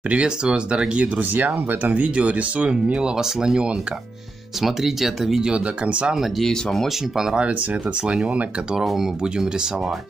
Приветствую вас, дорогие друзья! В этом видео рисуем милого слоненка. Смотрите это видео до конца, надеюсь вам очень понравится этот слоненок, которого мы будем рисовать.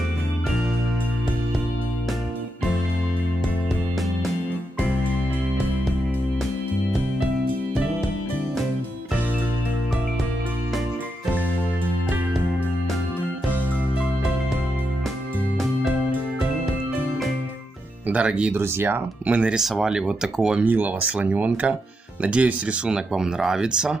Дорогие друзья, мы нарисовали вот такого милого слоненка. Надеюсь, рисунок вам нравится.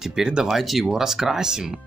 Теперь давайте его раскрасим.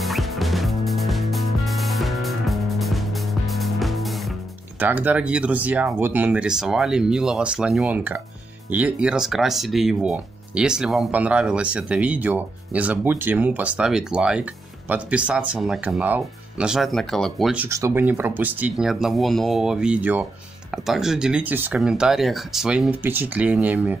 Итак, дорогие друзья, вот мы нарисовали милого слоненка и, и раскрасили его. Если вам понравилось это видео, не забудьте ему поставить лайк, подписаться на канал, нажать на колокольчик, чтобы не пропустить ни одного нового видео, а также делитесь в комментариях своими впечатлениями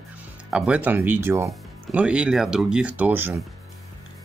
об этом видео, ну или о других тоже.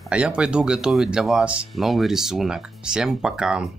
А я пойду готовить для вас новый рисунок. Всем пока!